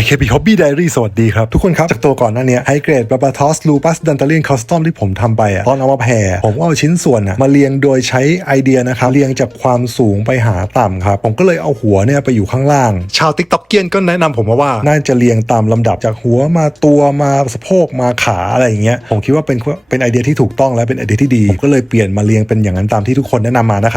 KKB Hobby Diary สวัสดีครับ ทุกคนครับ จากตัวก่อนหน้าเนี้ไฮเกรดบาบาทอสลูปัสดันตาเลียนคอสตอมที่ผมทำไปอะตอนเอามาแผ่ผมก็เอาชิ้นส่วนอะมาเรียงโดยใช้ไอเดียนะครับ เรียงจากความสูงไปหาต่ำครับ ผมก็เลยเอาหัวเนี่ยไปอยู่ข้างล่าง ชาวติ๊กต็อกเกียนก็แนะนำผมมาว่าน่าจะเรียงตามลำดับจากหัวมาตัวมาสะโพกมาขาอะไรอย่างเงี้ยผมคิดว่าเป็นเป็นไอเดียที่ถูกต้องและเป็นไอเดียที่ดีผมก็เลยเปลี่ยนมาเรียงเป็นอย่างนั้นตามที่ทุกคนแนะนำมานะค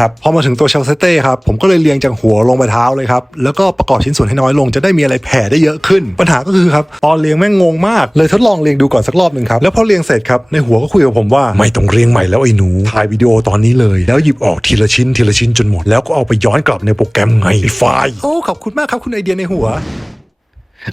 รับพอมาถึงตัวชาวเซเต้ครับผมก็เลยเรียงจากหัวลงไปเท้าเลยครับแล้วก็ประกอบชิ้นส่วนให้น้อยลงจะได้มีอะไรแผ่ได้เยอะขึ้นปัญหาก็คือครับตอนเรียงแม่งงงมาก เลยทดลองเรียงดูก่อนสักรอบหนึ่งครับ แล้วพอเรียงเสร็จครับในหัวก็คุยกับผมว่าไม่ต้องเรียงใหม่แล้วไอ้หนูถ่ายวิดีโอตอนนี้เลย แล้วหยิบออกทีละชิ้นทีละชิ้นจนหมด แล้วก็เอาไปย้อนกลับในโปรแกรมไงไอ้ไฟล์โอ้ขอบคุณมากครับคุณไอเดียในหัว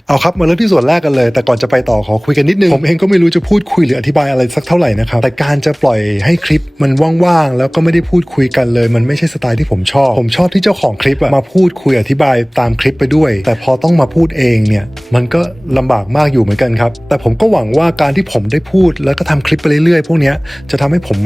เอาครับมาเริ่มที่ส่วนแรกกันเลย แต่ก่อนจะไปต่อขอคุยกันนิดนึง ผมเองก็ไม่รู้จะพูดคุยหรืออธิบายอะไรสักเท่าไหร่นะครับ แต่การจะปล่อยให้คลิปมันว่างๆ แล้วก็ไม่ได้พูดคุยกันเลย มันไม่ใช่สไตล์ที่ผมชอบ ผมชอบที่เจ้าของคลิปอะมาพูดคุยอธิบายตามคลิปไปด้วย แต่พอต้องมาพูดเองเนี่ยมันก็ลำบากมากอยู่เหมือนกันครับ แต่ผมก็หวังว่าการที่ผมได้พูดแล้วก็ทำคลิปไปเรื่อยๆ พวกนี้จะทำให้ผม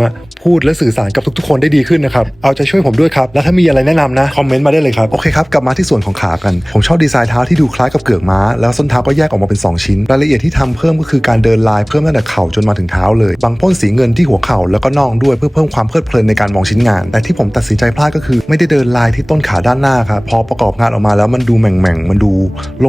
พูดและสื่อสารกับทุกๆคนได้ดีขึ้นนะครับ เอาใจช่วยผมด้วยครับ แล้วถ้ามีอะไรแนะนำนะ คอมเมนต์มาได้เลยครับ โอเคครับ กลับมาที่ส่วนของขากัน ผมชอบดีไซน์เท้าที่ดูคล้ายกับเกือกม้า แล้วส้นเท้าก็แยกออกมาเป็น 2 ชิ้น รายละเอียดที่ทำเพิ่มก็คือการเดินลายเพิ่มตั้งแต่เข่าจนมาถึงเท้าเลย บางพ่นสีเงินที่หัวเข่าแล้วก็น่องด้วยเพื่อเพิ่มความเพลิดเพลินในการมองชิ้นงาน แต่ที่ผมตัดสินใจพลาดก็คือไม่ได้เดินลายที่ต้นขาด้านหน้าครับ พอประกอบงานออกมาแล้วมันดูแหม่งๆมันดู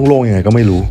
โล่งๆยังไงก็ไม่รู้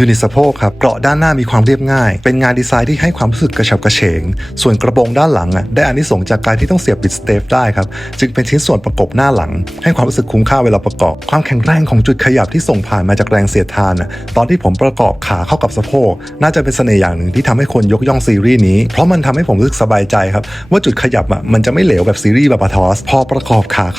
ยูนิสะโพกครับเกราะด้านหน้ามีความเรียบง่าย เป็นงานดีไซน์ที่ให้ความรู้สึกกระฉับกระเฉง ส่วนกระโปรงด้านหลังอะได้อานิสงจากการที่ต้องเสียบบิดสเตฟได้ครับจึงเป็นชิ้นส่วนประกบหน้าหลัง ให้ความรู้สึกคุ้มค่าเวลาประกอบ ความแข็งแรงของจุดขยับที่ส่งผ่านมาจากแรงเสียดทานอะตอนที่ผมประกอบขาเข้ากับสะโพกน่าจะเป็นเสน่ห์อย่างหนึ่งที่ทำให้คนยกย่องซีรีส์นี้ เพราะมันทำให้ผมรู้สึกสบายใจครับว่าจุดขยับอะมันจะไม่เหลวแบบซีรีส์บาบาทอสพอประกอบขาเ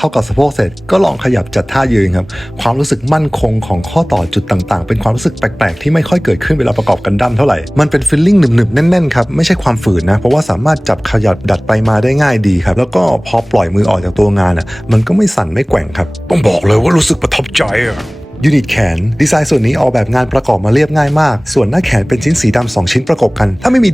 ข้ากับสะโพกเสร็จ ก็ลองขยับจัดท่ายืนครับความรู้สึกมั่นคงของข้อต่อจุดต่างๆ เป็นความรู้สึกแปลกๆที่ไม่ค่อยเกิดขึ้นเวลาประกอบกันดั้มเท่าไหร่ มันเป็นฟิลลิ่งหนึบๆแน่นๆครับไม่ใช่ความฝืนนะเพราะว่าสามารถจับขยับดัดไปมาได้ง่ายดีครับแล้วก็พอปล่อยมือออกจากตัวงานอะมันก็ไม่สั่นไม่แกว่งครับต้องบอกเลยว่ารู้สึกประทับใจอะ ยูนิตแขน ดีไซน์ส่วนนี้ออกแบบงานประกอบมาเรียบง่ายมาก ส่วนหน้าแขนเป็นชิ้นสีดำสองชิ้นประกบกัน ถ้าไม่มี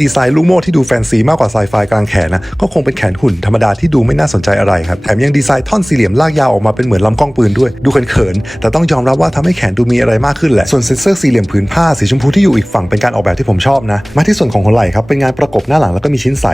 ดีไซน์ลูกโม่ที่ดูแฟนซีมากกว่าไซไฟกลางแขนนะ ก็คงเป็นแขนหุ่นธรรมดาที่ดูไม่น่าสนใจอะไรครับ แถมยังดีไซน์ท่อนสี่เหลี่ยมลากยาวออกมาเป็นเหมือนลำกล้องปืนด้วย ดูเขินๆ แต่ต้องยอมรับว่าทำให้แขนดูมีอะไรมากขึ้นแหละ ส่วนเซ็นเซอร์สี่เหลี่ยมผืนผ้าสีชมพูที่อยู่อีกฝั่งเป็นการออกแบบที่ผมชอบนะ มาที่ส่วนของหัวไหล่ครับ เป็นงานประกบหน้าหลังแล้วก็มีชิ้นใส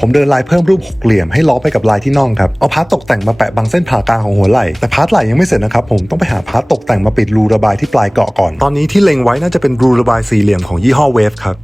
ผมเดินลายเพิ่มรูปหกเหลี่ยมให้ล้อไปกับลายที่น่องครับ เอาพาร์ตตกแต่งมาแปะบางเส้นผ่ากลางของหัวไหล่ แต่พาร์ตไหล่ยังไม่เสร็จนะครับ ผมต้องไปหาพาร์ตตกแต่งมาปิดรูระบายที่ปลายเกาะก่อน ตอนนี้ที่เล็งไว้น่าจะเป็นรูระบายสี่เหลี่ยมของยี่ห้อเวฟครับ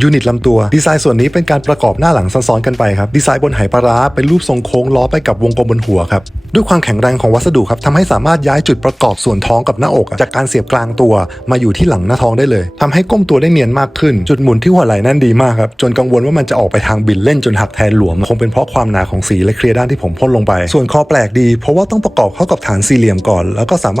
ยูนิตลำตัว ดีไซน์ส่วนนี้เป็นการประกอบหน้าหลังซ้อนๆกันไปครับ ดีไซน์บนไหปลาร้าเป็นรูปทรงโค้งล้อไปกับวงกลมบนหัวครับ ด้วยความแข็งแรงของวัสดุครับทำให้สามารถย้ายจุดประกอบส่วนท้องกับหน้าอก จากการเสียบกลางตัวมาอยู่ที่หลังหน้าท้องได้เลยทำให้ก้มตัวได้เนียนมากขึ้น จุดหมุนที่หัวไหล่นั่นดีมากครับ จนกังวลว่ามันจะออกไปทางบินเล่นจนหักแทนหลวม คงเป็นเพราะความหนาของสีและเคลียร์ด้านที่ผมพ่นลงไป ส่วนคอแปลกดี เพราะว่าต้องประกอบเข้ากับฐานสี่เหลี่ยมก่อน แล้วก็สาม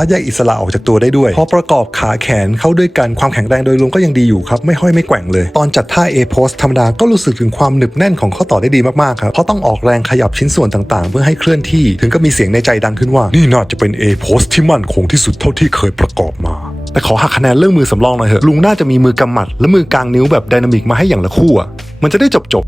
ารถแยกอิสระออกจากตัวได้ด้วย พอประกอบขาแขนเข้าด้วยกันความแข็งแรงโดยรวมก็ยังดีอยู่ครับ ไม่ห้อยไม่แกว่งเลย ตอนจัดท่า A pose ธรรมดาก็รู้สึกถึงความหนึบแน่นของข้อต่อได้ดีมากๆครับ เพราะต้องออกแรงขยับชิ้นส่วนต่างๆ เพื่อให้เคลื่อนที่ ถึงก็มีเสียงในใจดังขึ้นว่า นี่น่าจะเป็น A post ที่มั่นคงที่สุดเท่าที่เคยประกอบมา แต่ขอหักคะแนนเรื่องมือสำรองหน่อยเถอะลุงน่าจะมีมือกำหมัด และมือกลางนิ้วแบบไดนามิกมาให้อย่างละคู่อะมันจะได้จบจบ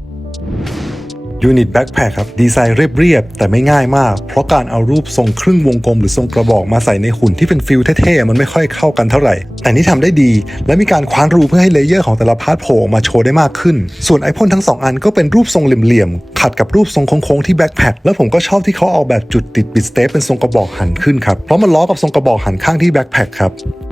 ยูนิตแบ็คแพคครับดีไซน์เรียบๆแต่ไม่ง่ายมาก เพราะการเอารูปทรงครึ่งวงกลมหรือทรงกระบอกมาใส่ในหุ่นที่เป็นฟิลเท่ๆมันไม่ค่อยเข้ากันเท่าไหร่ แต่นี่ทำได้ดี และมีการคว้านรูเพื่อให้เลเยอร์ของแต่ละพาร์ทโผล่ออกมาโชว์ได้มากขึ้น ส่วนไอพ่นทั้ง 2 อันก็เป็นรูปทรงเหลี่ยมๆขัดกับรูปทรงโค้งๆที่แบ็คแพคแล้วผมก็ชอบที่เขาเอาแบบจุดติดบิดสเตปเป็นทรงกระบอกหันขึ้นครับเพราะมันล้อกับทรงกระบอกหันข้างที่แบ็คแพคครับ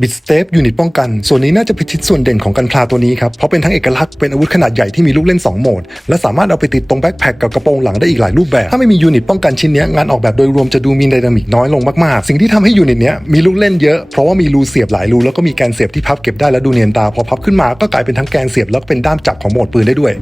บิดสเตปยูนิตป้องกัน ส่วนนี้น่าจะเป็นชิ้นส่วนเด่นของกันพลาตัวนี้ครับ เพราะเป็นทั้งเอกลักษณ์เป็นอาวุธขนาดใหญ่ที่มีลูกเล่น 2 โหมด และสามารถเอาไปติดตรงแบ็คแพคกับกระโปรงหลังได้อีกหลายรูปแบบ ถ้าไม่มียูนิตป้องกันชิ้นนี้งานออกแบบโดยรวมจะดูมีไดนามิกน้อยลงมากๆ สิ่งที่ทำให้ยูนิตเนี้ยมีลูกเล่นเยอะเพราะว่ามีรูเสียบหลายรูแล้วก็มีแกนเสียบที่พับเก็บได้และดูเนียนตาพอพับขึ้นมาก็กลายเป็นทั้งแกนเสียบแล้วเป็นด้ามจับของโหมดปืนได้ด้วย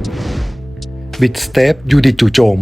บิดสเตปยูดิตจู่โจม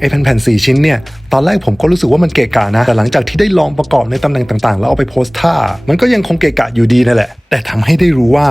ไอแผ่นๆสี่ชิ้นเนี่ย ตอนแรกผมก็รู้สึกว่ามันเกะกะนะ แต่หลังจากที่ได้ลองประกอบในตำแหน่งต่างๆ แล้วเอาไปโพสท่า มันก็ยังคงเกะกะอยู่ดีนั่นแหละ แต่ทำให้ได้รู้ว่า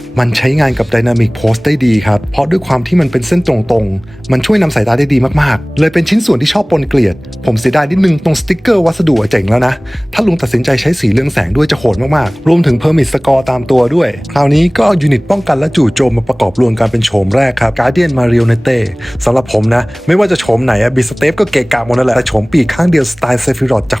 มันใช้งานกับ Dynamic Pose ได้ดีครับ เพราะด้วยความที่มันเป็นเส้นตรงๆ มันช่วยนำสายตาได้ดีมากๆ เลยเป็นชิ้นส่วนที่ชอบปนเกลียด ผมเสียดายนิดนึงตรงสติกเกอร์วัสดุเจ๋งแล้วนะ ถ้าลุงตัดสินใจใช้สีเรืองแสงด้วยจะโหดมากๆ รวมถึง Permit Score ตามตัวด้วย คราวนี้ก็เอายูนิตป้องกันและจู่โจมมาประกอบรวมกันเป็นโฉมแรกครับ Guardian Marionette สำหรับผมนะ ไม่ว่าจะโฉมไหนอะบิสเตปก็เกะกะหมดนั่นแหละแต่โฉมปีกข้างเดียวสไตล์เซฟิรอดจาก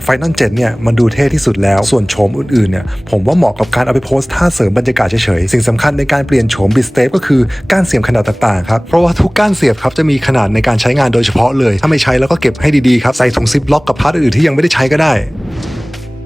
Final 7เนี่ยมันดูเท่ที่สุดแล้ว ส่วนโฉมอื่นๆเนี่ยผมว่าเหมาะกับการเอาไปโพสท่าเสริมบรรยากาศเฉยๆ สิ่งสำคัญในการเปลี่ยนโฉมบิสเตปก็คือก้านเสียบขนาดต่างๆครับ เพราะว่าทุกก้านเสียบครับจะมีขนาดในการใช้งานโดยเฉพาะเลย ถ้าไม่ใช้แล้วก็เก็บให้ดีๆครับ ใส่ถุงซิปล็อกกับพาร์ทอื่นๆที่ยังไม่ได้ใช้ก็ได้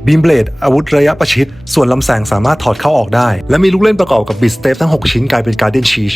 บีมเบลดอาวุธระยะประชิด ส่วนลำแสงสามารถถอดเข้าออกได้ และมีลูกเล่นประกอบกับบิสเตปทั้ง 6 ชิ้นกลายเป็นการ์เดนชีช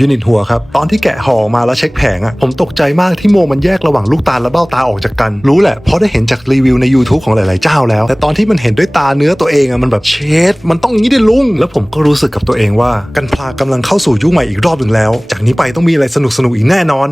ยูนิตหัวครับ ตอนที่แกะห่อมาแล้วเช็คแผงอะผมตกใจมากที่โมมันแยกระหว่างลูกตาและเบ้าตาออกจากกัน รู้แหละเพราะได้เห็นจากรีวิวใน YouTube ของหลาย ๆ เจ้าแล้ว แต่ตอนที่มันเห็นด้วยตาเนื้อตัวเองอะมันแบบเชดมันต้องงี้ดิลุง แล้วผมก็รู้สึกกับตัวเองว่า กันพลากำลังเข้าสู่ยุคใหม่อีกรอบหนึ่งแล้ว จากนี้ไปต้องมีอะไรสนุกๆอีกแน่นอน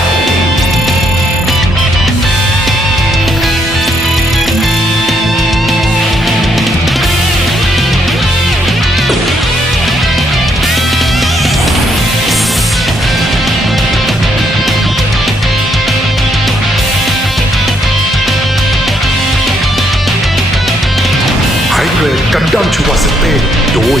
กันดั้มชูวาสเต้โดย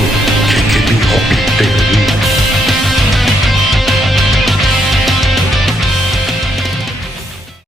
KKB Hobby Daily